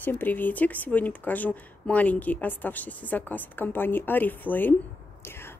Всем приветик! Сегодня покажу маленький оставшийся заказ от компании Oriflame.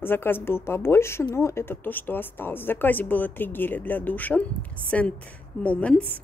Заказ был побольше, но это то, что осталось. В заказе было три геля для душа Scent Moments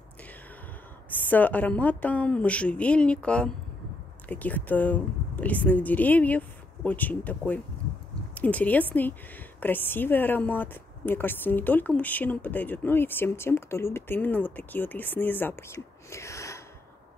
с ароматом можжевельника, каких-то лесных деревьев. Очень такой интересный, красивый аромат. Мне кажется, не только мужчинам подойдет, но и всем тем, кто любит именно вот такие вот лесные запахи.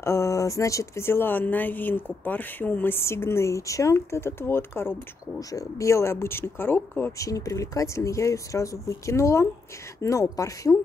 А, значит, взяла новинку парфюма Signature, вот этот вот, коробочку уже, белая обычная коробка, вообще не привлекательная, я ее сразу выкинула. Но парфюм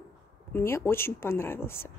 мне очень понравился.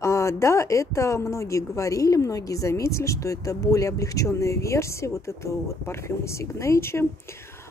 А, да, это многие говорили, многие заметили, что это более облегченная версия вот этого вот парфюма Signature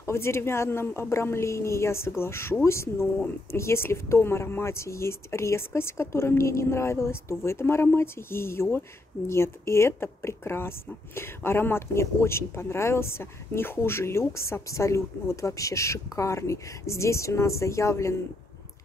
в деревянном обрамлении, я соглашусь, но если в том аромате есть резкость, которая мне не нравилась, то в этом аромате ее нет. И это прекрасно. Аромат мне очень понравился, не хуже люкс абсолютно, вот вообще шикарный. Здесь у нас заявлен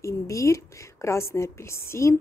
имбирь, красный апельсин,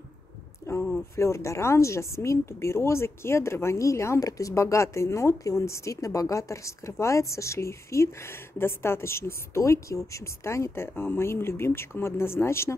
флер d'orange, жасмин, тубероза, кедр, ваниль, амбра. То есть богатые ноты, он действительно богато раскрывается, шлейфит, достаточно стойкий. В общем, станет э, моим любимчиком однозначно.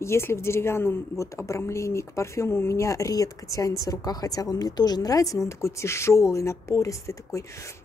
Если в деревянном вот обрамлении к парфюму у меня редко тянется рука, хотя он мне тоже нравится, но он такой тяжелый, напористый, такой а,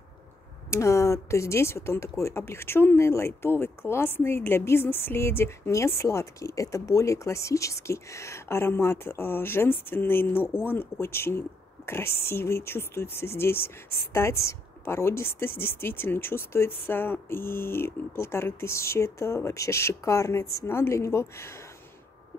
то здесь вот он такой облегченный, лайтовый, классный для бизнес-леди, не сладкий. Это более классический аромат, а, женственный, но он очень красивый. Чувствуется здесь стать, породистость действительно чувствуется. И полторы тысячи это вообще шикарная цена для него.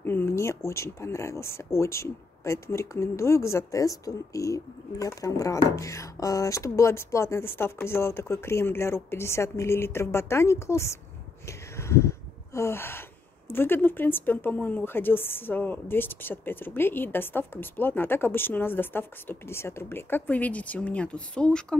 Мне очень понравился, очень. Поэтому рекомендую к затесту, и я прям рада. А, чтобы была бесплатная доставка, взяла вот такой крем для рук 50 мл Botanicals. А, выгодно, в принципе, он, по-моему, выходил с 255 рублей, и доставка бесплатная. А так обычно у нас доставка 150 рублей. Как вы видите, у меня тут совушка.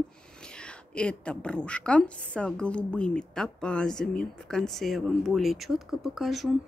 Это брошка с голубыми топазами. В конце я вам более четко покажу.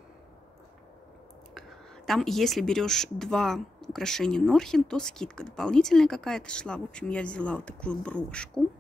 Там, если берешь два украшения Норхин, то скидка дополнительная какая-то шла. В общем, я взяла вот такую брошку.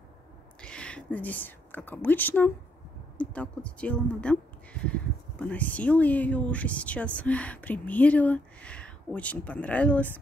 Здесь, как обычно, вот так вот сделано, да. Поносила я ее уже сейчас, примерила. Очень понравилось.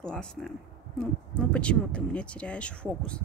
Классная. Ну, ну почему ты меня теряешь фокус?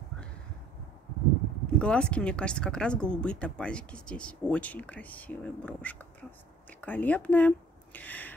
Глазки, мне кажется, как раз голубые топазики здесь. Очень красивая брошка просто великолепная.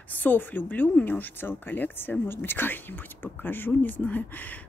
Сов люблю, у меня уже целая коллекция. Может быть, как-нибудь покажу, не знаю.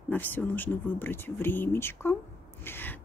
На все нужно выбрать времечко.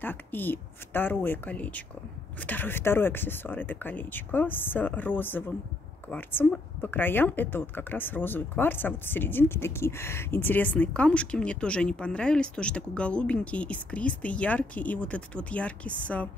Так, и второе колечко. Второй, второй аксессуар это колечко с розовым кварцем. По краям это вот как раз розовый кварц, а вот в серединке такие интересные камушки. Мне тоже они понравились. Тоже такой голубенький, искристый, яркий. И вот этот вот яркий с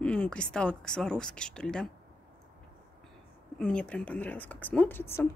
ну, кристалла, как Сваровский, что ли, да? Мне прям понравилось, как смотрится.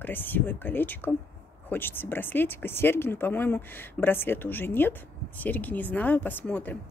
Красивое колечко. Хочется браслетика, серьги, но, по-моему, браслета уже нет. Серьги не знаю, посмотрим.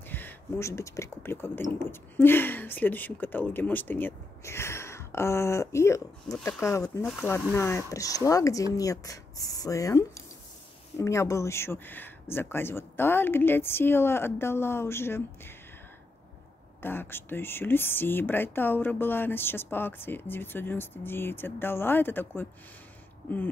Может быть, прикуплю когда-нибудь в следующем каталоге, может и нет. А, и вот такая вот накладная пришла, где нет цен. У меня был еще в заказе вот тальк для тела, отдала уже. Так, что еще? Люси Брайтаура была, она сейчас по акции 999 отдала. Это такой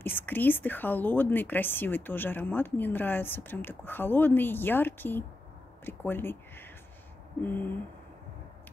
искристый, холодный, красивый тоже аромат. Мне нравится. Прям такой холодный, яркий, прикольный.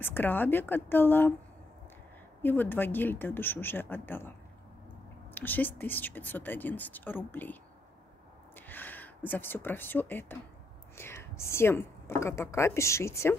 Скрабик отдала. И вот два геля для души уже отдала. 6511 рублей. За все про все это. Всем пока-пока. Пишите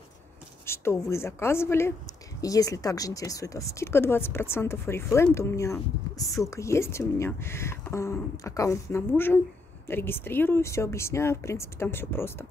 что вы заказывали. Если также интересует вас скидка 20% Oriflame, то у меня ссылка есть, у меня э, аккаунт на мужа, регистрирую, все объясняю, в принципе, там все просто.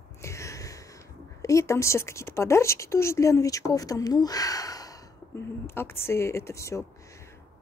И там сейчас какие-то подарочки тоже для новичков, там, ну, акции, это все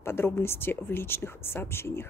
подробности в личных сообщениях.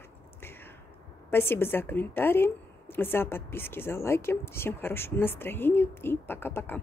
Спасибо за комментарии, за подписки, за лайки. Всем хорошего настроения и пока-пока.